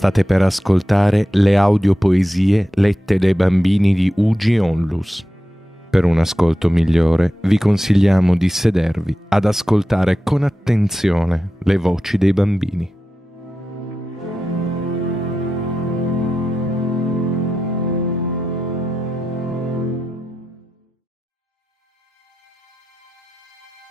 State per ascoltare le audiopoesie lette dai bambini di Ugi Onlus. Per un ascolto migliore vi consigliamo di sedervi ad ascoltare con attenzione le voci dei bambini.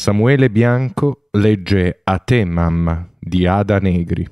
Samuele Bianco legge A te, mamma, di Ada Negri.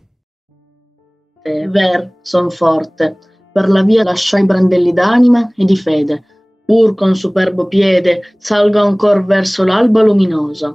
Ver, son forte, per la via lasciai brandelli d'anima e di fede, pur con superbo piede salgo ancor verso l'alba luminosa.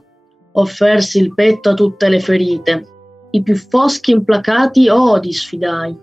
Offersi il petto a tutte le ferite, i più foschi implacati odi sfidai.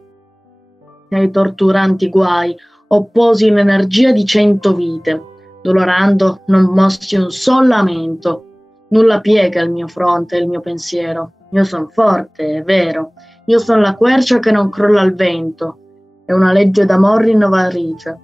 Ai torturanti guai opposi l'energia di cento vite, dolorando non mossi un sol lamento, Nulla piega il mio fronte e il mio pensiero. Io sono forte, è vero. Io sono la quercia che non crolla al vento. È una legge d'amor rinnovatrice.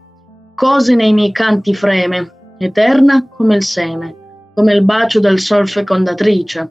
Cose nei miei canti freme, eterna come il seme, come il bacio del sol fecondatrice.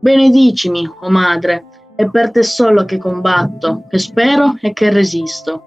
Benedicimi, o oh madre, è per te solo che combatto, che spero e che resisto.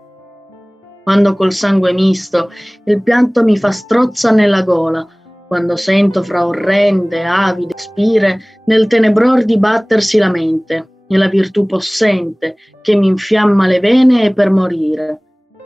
Quando col sangue misto il pianto mi fa strozza nella gola, quando sento fra orrende, avide spire nel tenebror dibattersi la mente e la virtù possente che mi infiamma le vene e per morire.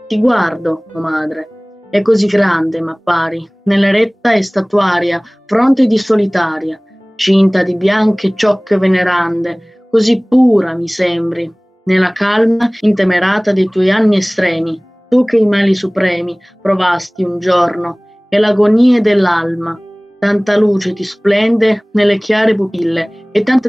Ti guardo, o oh madre, è così grande m'appari, nell'eretta e statuaria fronte di solitaria, cinta di bianche ciocche venerande, così pura mi sembri, nella calma intemerata dei tuoi anni estremi, tu che i mali supremi provasti un giorno e l'agonia dell'alma. Tanta luce ti splende nelle chiare pupille e tanta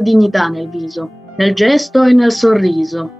dignità nel viso, nel gesto e nel sorriso.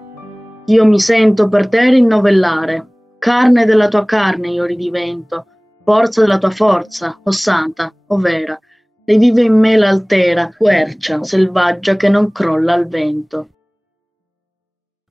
Io mi sento per te rinnovellare, carne della tua carne io ridivento, forza della tua forza, o santa, o vera. Rivive in me l'altera, quercia, selvaggia che non crolla al vento.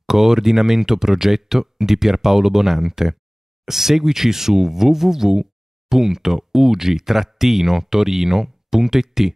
Coordinamento progetto di Pierpaolo Bonante. Seguici su www www.ugi-torino.it